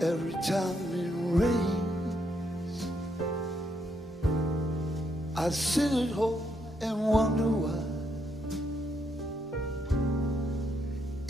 Every time it rains, I sit at home and wonder why.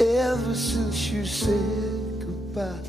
Ever since you said goodbye,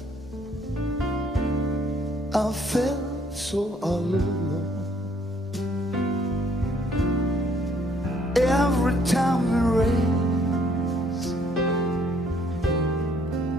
I felt so alone. Every time it rains,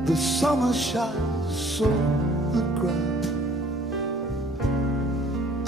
the summer shines on the ground.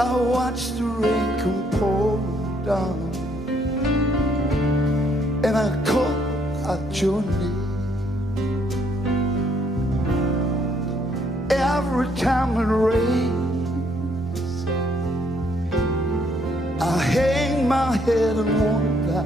I watch the rain come pouring down, and I call out your name. Every time it rains, I hang my head and wonder,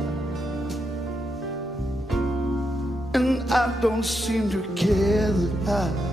and I don't seem to care that I.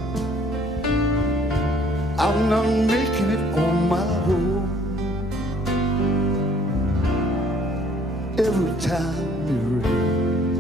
I'm not making it on my own. Every time it rains,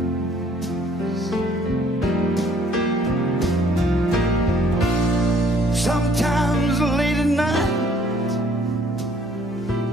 sometimes late at night,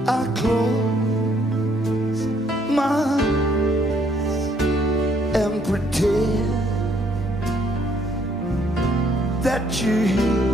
I close my eyes and pretend that you're here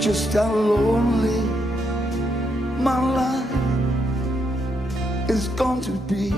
just how lonely my life is going to be.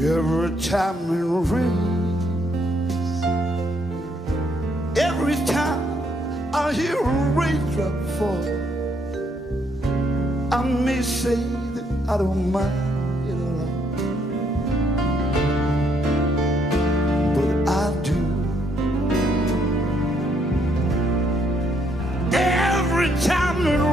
Every time it rains, every time I hear a raindrop fall, I may say that I don't mind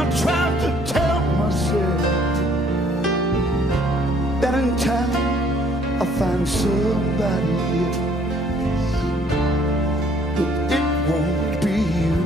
I try to tell myself that in time I'll find somebody else, but it won't be you.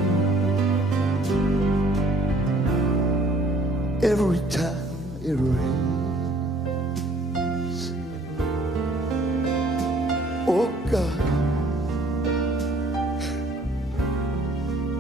Every time it rains, oh God.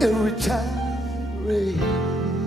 every time it rains.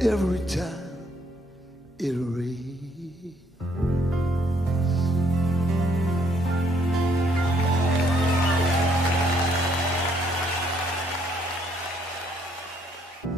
Every time it rains.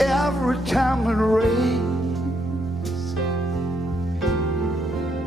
Every time it rains.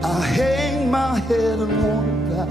I hang my head and wonder,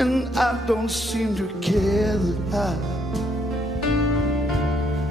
and I don't seem to care that I,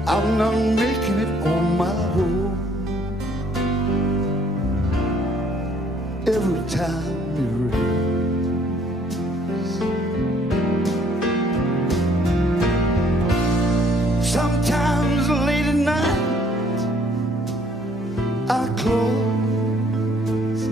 I'm not making it on my own. Every time it rains, sometimes late at night. I close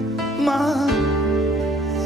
my eyes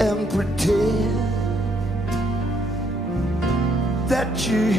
and pretend that you're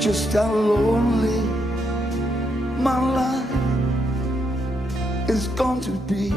just how lonely my life is going to be.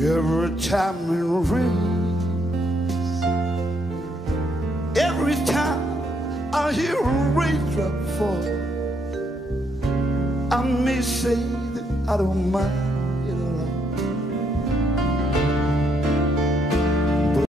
Every time it rains, every time I hear a raindrop fall, I may say that I don't mind.